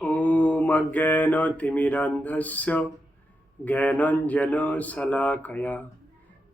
ॐ अज्ञानतिमिरन्धस्य ज्ञानञ्जनशलाकया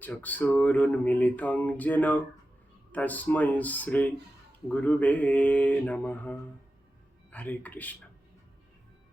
चक्षुरुन्मिलितं येन তস্মৈ শ্রী গুরুবে নমঃ হরে কৃষ্ণ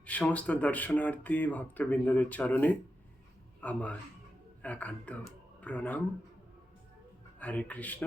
সমস্ত দর্শনার্থী ভক্তবৃন্দদের চরণে আমার একান্ত প্রণাম হরে কৃষ্ণ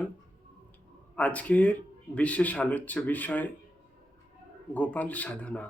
আজকের বিশেষ আলোচ্য বিষয় গোপাল সাধনা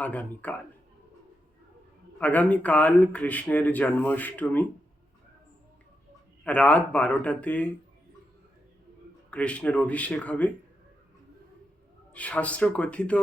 আগামীকাল। আগামীকাল কৃষ্ণের জন্মাষ্টমী। রাত বারোটাতে কৃষ্ণের অভিষেক হবে। শাস্ত্র কথিত,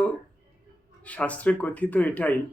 শাস্ত্রে কথিত এটাই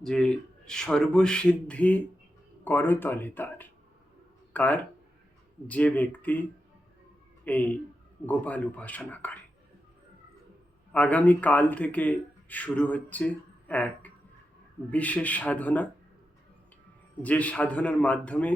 যে সর্বসিদ্ধি করতলে তার। কার? যে ব্যক্তি এই গোপাল উপাসনা করে। আগামী কাল থেকে শুরু হচ্ছে এক বিশেষ সাধনা, যে সাধনার মাধ্যমে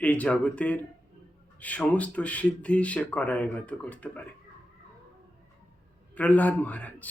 এই জগতের সমস্ত সিদ্ধি সে করায়গত করতে পারে। প্রহ্লাদ মহারাজ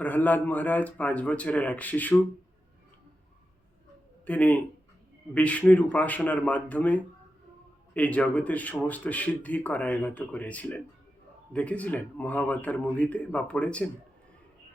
প্রহ্লাদ মহারাজ পাঁচ বছরের এক শিশু। তিনি বিষ্ণুর উপাসনার মাধ্যমে এই জগতের সমস্ত সিদ্ধি করায়গত করেছিলেন। দেখেছিলেন মহাবতার মুভিতে বা পড়েছেন?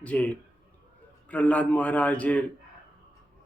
যে প্রহ্লাদ মহারাজের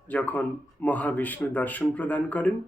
যখন মহাবিষ্ণু দর্শন প্রদান করেন,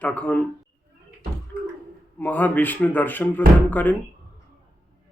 তখন মহাবিষ্ণু দর্শন প্রদান করেন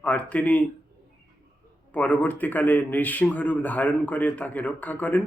আর তিনি পরবর্তীকালে নৃসিংহরূপ ধারণ করে তাকে রক্ষা করেন।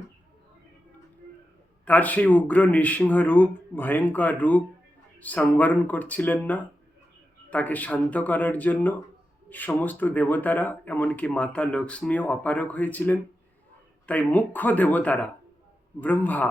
তার সেই উগ্র নৃসিংহ রূপ, ভয়ঙ্কর রূপ সংবরণ করছিলেন না। তাকে শান্ত করার জন্য সমস্ত দেবতারা, এমনকি মাতা লক্ষ্মীও অপারক হয়েছিলেন। তাই মুখ্য দেবতারা ব্রহ্মা,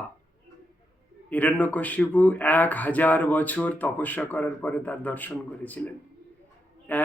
হিরণ্যকশিপু এক হাজার বছর তপস্যা করার পরে তার দর্শন করেছিলেন।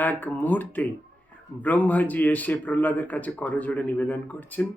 এক মুহূর্তেই ব্রহ্মাজি এসে প্রহ্লাদের কাছে করজোড়ে নিবেদন করছেন,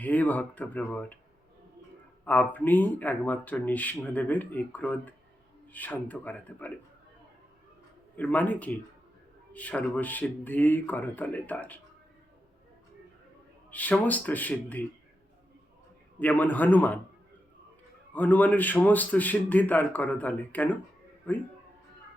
হে ভক্তপ্রবর, আপনি একমাত্র নৃসিংহদেবের এই ক্রোধ শান্ত করাতে পারেন। এর মানে কি? সর্বসিদ্ধি করতলে তার। সমস্ত সিদ্ধি, যেমন হনুমান, হনুমানের সমস্ত সিদ্ধি তার করতলে। কেন? ওই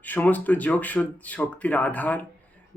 সমস্ত যোগ শক্তির আধার,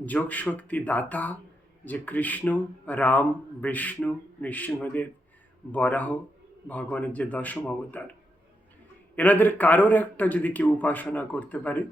যোগ শক্তি দাতা, যে কৃষ্ণ, রাম, বিষ্ণু, নৃসিংহদেব, বরাহ, ভগবানের যে দশম অবতার। এনাদের কারোর একটা যদি কেউ উপাসনা করতে পারে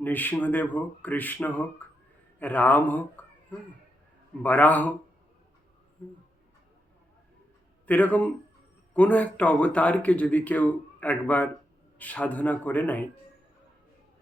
নৃসিংহদেব হোক, কৃষ্ণ হোক, রাম হোক বরাহ হোক এরকম কোনো একটা অবতারকে যদি কেউ একবার সাধনা করে নেয়,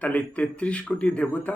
তাহলে তেত্রিশ কোটি দেবতা,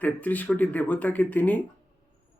তেত্রিশ কোটি দেবতাকে তিনি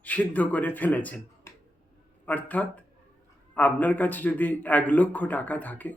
সিদ্ধ করে ফেলেছেন। অর্থাৎ আপনার কাছে যদি এক লক্ষ টাকা থাকে,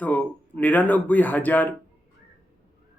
তো নিরানব্বই হাজার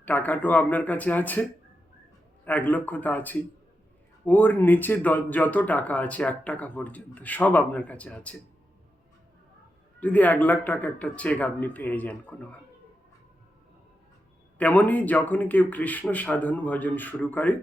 টাকাটাও আপনার কাছে আছে? এক লক্ষ তো আছেই। ওর নিচে যত টাকা আছে, এক টাকা পর্যন্ত সব আপনার কাছে আছে। যদি এক লাখ টাকা একটা চেক আপনি পেয়ে যান কোনোভাবে। তেমনি যখন কেউ কৃষ্ণ সাধন ভজন শুরু করে,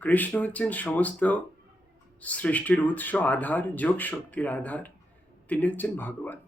কৃষ্ণ হচ্ছেন সমস্ত সৃষ্টির উৎস, আধার যোগ শক্তির আধার, তিনি হচ্ছেন ভগবান।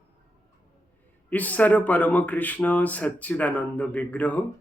ঈশ্বর পরম কৃষ্ণ সচ্চিদানন্দ বিগ্রহ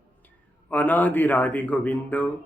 অনাদিরাদি গোবিন্দ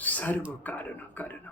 সর্ব কারণ কারণ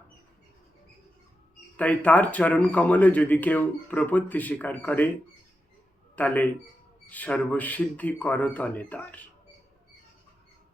তাই তার চরণ কমলে যদি কেউ প্রপত্তি স্বীকার করে, তাহলে সর্বসিদ্ধি করতলে তার।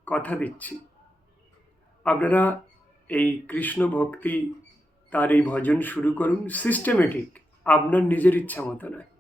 কথা দিচ্ছি। আপনারা এই কৃষ্ণ ভক্তি, তার এই ভজন শুরু করুন সিস্টেমেটিক আপনার নিজের ইচ্ছা মতো নয়।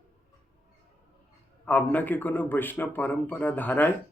আপনাকে কোনো বৈষ্ণব পরম্পরা ধারায়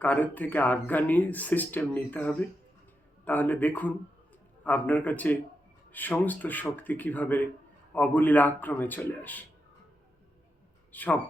কারোর থেকে আজ্ঞা নিয়ে সিস্টেম নিতে হবে, তাহলে দেখুন আপনার কাছে সমস্ত শক্তি কীভাবে অবলীলাক্রমে চলে আসে। সব,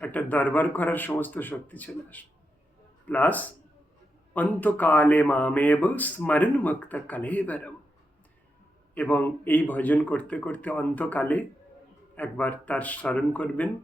একটা দরবার করার সমস্ত শক্তি চলে আসে। প্লাস অন্তকালে মামেব স্মরণ মুক্ত কালেবরম। এবং এই ভজন করতে করতে অন্তকালে একবার তার স্মরণ করবেন।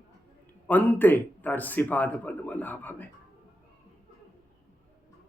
অন্তে তার শ্রীপাদ পদ্ম লাভ হবে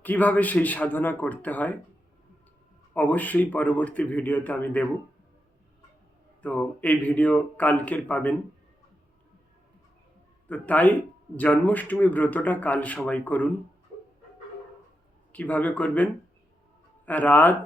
কীভাবে সেই সাধনা করতে হয়? অবশ্যই পরবর্তী ভিডিওতে আমি দেব। তো এই ভিডিও কালকের পাবেন। তো তাই জন্মাষ্টমী ব্রতটা কাল সবাই করুন। কীভাবে করবেন? রাত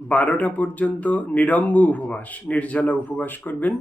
বারোটা পর্যন্ত নিরম্ব উপবাস, নির্জলা উপবাস করবেন।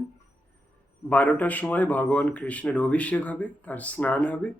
বারোটার সময় ভগবান কৃষ্ণের অভিষেক হবে, তার স্নান হবে।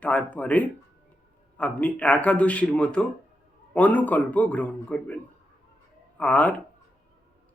তারপরে আপনি একাদশীর মতো অনুকল্প গ্রহণ করবেন। আর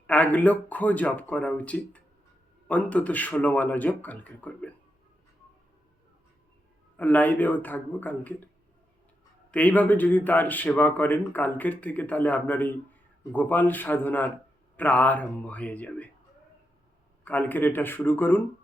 এক লক্ষ জপ করা উচিত। অন্তত ষোলো মালা জপ কালকে করবেন। লাইভেও থাকব কালকের তো এইভাবে যদি তার সেবা করেন, কালকের থেকে তাহলে আপনার এই গোপাল সাধনার প্রারম্ভ হয়ে যাবে। কালকের এটা শুরু করুন।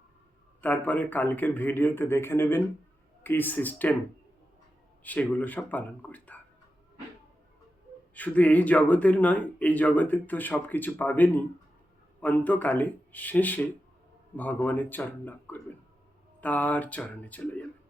তারপরে কালকের ভিডিওতে দেখে নেবেন কী সিস্টেম সেগুলো সব পালন করতে হবে। শুধু এই জগতের নয়, এই জগতের তো সব কিছু পাবেনই। অন্তকালে, শেষে ভগবানের চরণ লাভ করবেন। তার চরণে চলে যাবেন।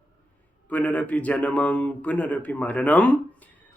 পুনরপি জনমং, পুনরপি মরণম,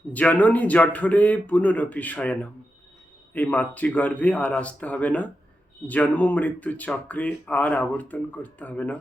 জননী জঠরে পুনরপি শয়নম। এই মাতৃগর্ভে আর আসতে হবে না। জন্ম মৃত্যু চক্রে আর আবর্তন করতে হবে না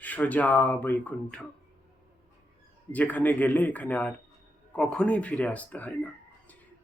সোজা বৈকুণ্ঠ যেখানে গেলে এখানে আর কখনোই ফিরে আসতে হয় না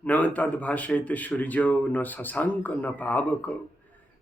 ন তদ ভাষয়তে সূর্য ন শশাঙ্ক ন পাবক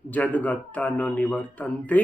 যদগত্তা ন নিবর্তন্তে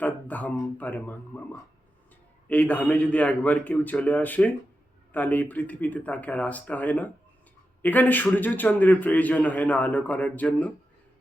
তদ্ধাম পরমাং মামা এই ধামে যদি একবার কেউ চলে আসে, তাহলে এই পৃথিবীতে তাকে আর আসতে হয় না। এখানে সূর্যচন্দ্রের প্রয়োজন হয় না আলো করার জন্য।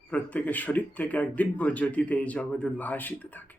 প্রত্যেকের শরীর থেকে এক দিব্য জ্যোতিতে এই জগৎ উদ্ভাসিত থাকে।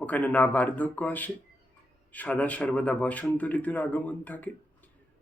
ওখানে না বার্ধক্য আসে, সদা সর্বদা বসন্ত ঋতুর আগমন থাকে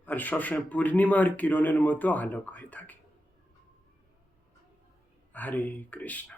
আর সবসময় পূর্ণিমার কিরণের মতো আলোক হয়ে থাকে। হরে কৃষ্ণ।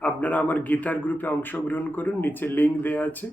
আপনারা আমার গীতার গ্রুপে অংশগ্রহণ করুন, নিচে লিঙ্ক দেওয়া আছে।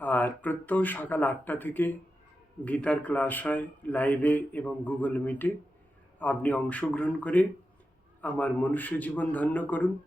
আর প্রত্যহ সকাল আটটা থেকে গীতার ক্লাস হয় লাইভে এবং গুগল মিটে। আপনি অংশগ্রহণ করে আমার মনুষ্য জীবন ধন্য করুন,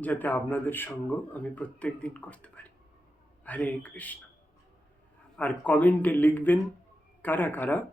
যাতে আপনাদের সঙ্গ আমি প্রত্যেক দিন করতে পারি। হরে কৃষ্ণ। আর কমেন্টে লিখবেন কারা কারা?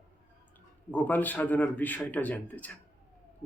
গোপাল সাধনার বিষয়টা জানতে চান।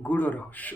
গূঢ় রহস্য।